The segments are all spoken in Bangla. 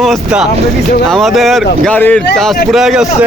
অবস্থা আমাদের গাড়ির চাষ পুরে গেছে।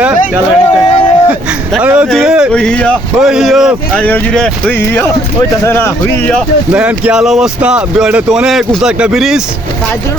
দেখেন। কি ভালো অবস্থা। এটা তো অনেক উঁচা একটা ব্রিজ।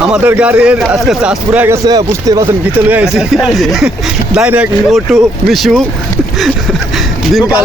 আমাদের গাড়ির আজকে চার্জ পুরে গেছে। বুঝতে পারছেন কি চলে আসি ডাইরেক্ট নো টু মিশু দিনকাল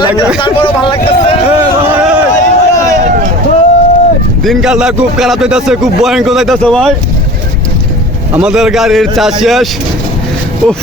দিনকালটা খুব খারাপ হইতেছে খুব ভয়ঙ্কর হইতেছে ভাই। আমাদের গাড়ির চার্জ শেষ। উফ,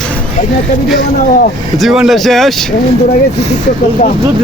জীবনটা শেষ।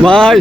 ভাই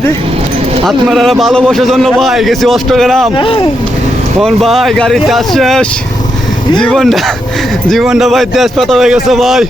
আপনারা ভালোবাসার জন্য ভাই, গেছি অষ্টগ্রাম। কোন ভাই, গাড়ির চার্জ শেষ। জীবনটা জীবনটা ভাই তেজ পাতা হয়ে গেছে ভাই।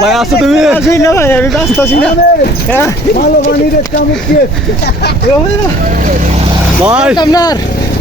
ভাই আসো তুমি। ভাই আপনার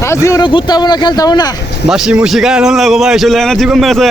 আজ ওরা ঘুরতাম না খেলতাম না। বাসি মুসি গায়ে না গো ভাই চলে এনার্জি কমে গেছে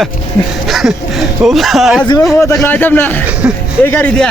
ও ভাই। জীবন বড় থাকলে আইতাম না। এই গাড়ি দিয়া।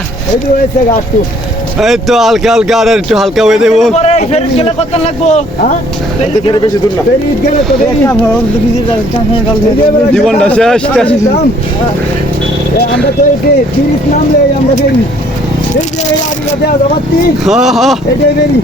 এই তো হালকা হালকা আর একটু হালকা হয়ে দেবো। পরে ফেরত গেলে কত লাগবো? জীবনটা শেষ আমরা তো এই তিরিশ নামলে আমরা বেরি এই যে এই গাড়িটা দেওয়া যাবাচ্ছি এটাই বেরি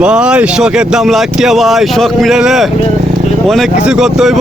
ভাই শখের দাম লাগছে ভাই শখ মিলালে অনেক কিছু করতে হইব।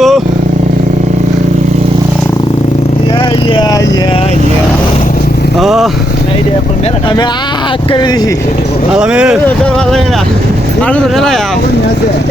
আহ, আমি করে দিছি। না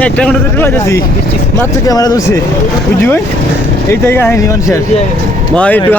একটা ঘণ্টা মাত্র ক্যামেরা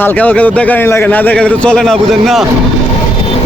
হালকা হালকা তো লাগে, না চলে না, বুঝেন না?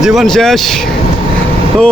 জীবন শেষ। ও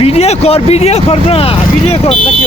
ভিডিও কর ভিডিও কর না, ভিডিও কর নাকি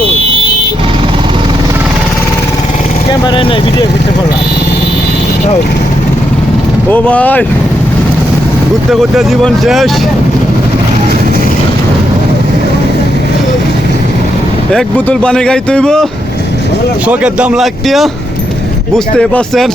ক্যামেরা নাই, ভিডিও ও ভাই, ঘুরতে ঘুরতে জীবন শেষ। এক বোতল পানি খাই তৈব। শখের দাম লাগতিয়া বুঝতে পারছেন?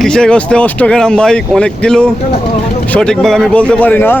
কিসে গস্তে অষ্টগ্রাম বাইক অনেক কিলো। সঠিকভাবে আমি বলতে পারি না।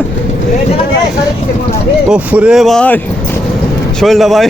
ও ফুরে ভাই। শৈলটা ভাই,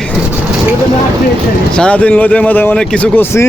সারাদিন লোদের মাথায় অনেক কিছু করছি।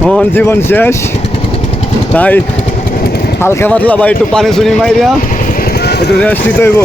এখন জীবন শেষ। তাই হালকা পাতলা ভাই, একটু পানি শুনি মাইরিয়া একটু রেস্ট নিতে হইব।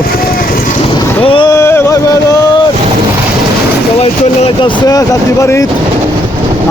ভাই ভাই। সবাই চলে যাইতেছে যাত্রী বাড়ির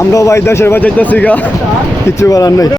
আমরাও ভাই দেশের বাড়ি যাইতেছি গা। কিচ্ছু করার নেই।